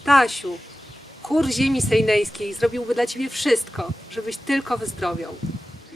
Stasiu, kur ziemi sejnejskiej zrobiłby dla ciebie wszystko, żebyś tylko wyzdrowiał.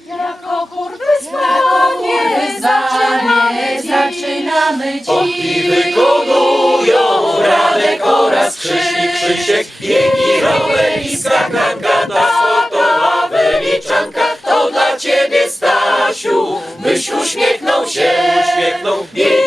Jako kurwy spokojnie zaczynamy, zaczynamy I dziś. wykonują Radek oraz Krzyśnik Krzysiek Biegi, rower i skakanka Ta sportowa wyliczanka To dla ciebie Stasiu Byś uśmiechnął się uśmiechnął Biegi,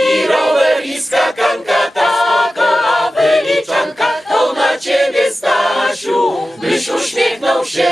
uśmiechnął się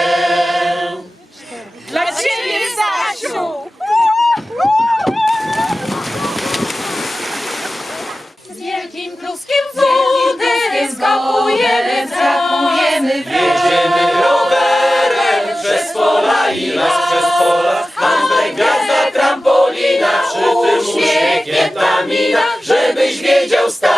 Dla ciebie! Z wielkim kruskiem wódę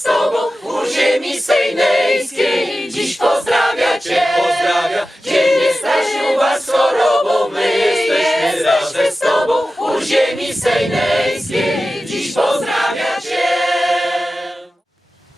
z tobą. U ziemi sejnejskiej, dziś pozdrawia cię, pozdrawia. Dzielnie Stasiu was z chorobą, my jesteśmy razem z tobą. U ziemi sejnejskiej, dziś pozdrawia cię.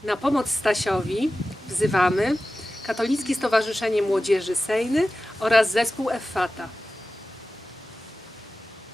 Na pomoc Stasiowi wzywamy Katolickie Stowarzyszenie Młodzieży Sejny oraz zespół Effata.